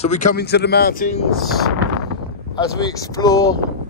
So we come into the mountains as we explore,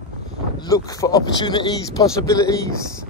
look for opportunities, possibilities.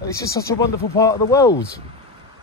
And it's just such a wonderful part of the world.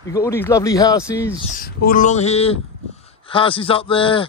You've got all these lovely houses all along here, houses up there.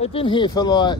They've been here for like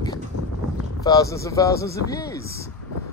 thousands and thousands of years.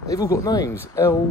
They've all got names. L.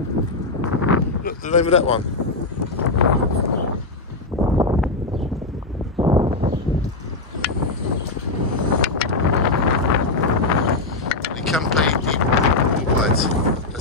Look, the name of that one.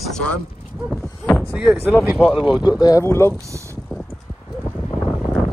That's the time. So yeah, it's a lovely part of the world. Look, they have all logs.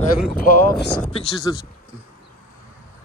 They have little paths, pictures of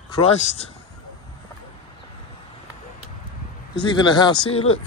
Christ. There's even a house here, look.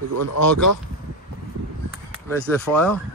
They've got an Aga. There's their fire.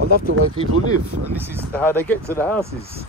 I love the way people live, and this is how they get to the houses.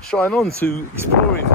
Shine on to exploring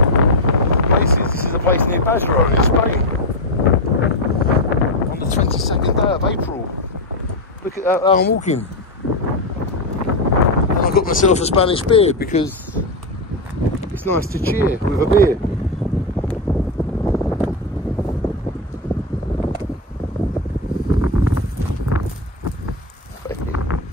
This is a place near Baza in Spain. On the 22nd day of April. Look at how I'm walking. And I've got myself a Spanish beer because it's nice to cheer with a beer.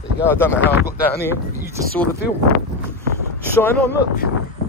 There you go, I don't know how I got down here. You just saw the film. Shine on, look.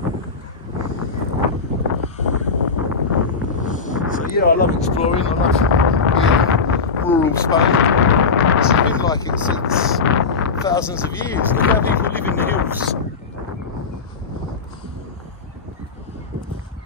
Yeah, I love exploring. I love yeah, rural Spain. It's been like it since thousands of years. Look how people live in the hills.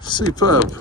Superb.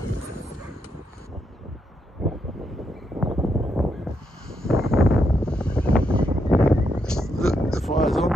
Look, the fire's on.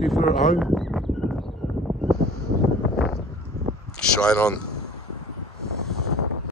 People are at home. Shine on.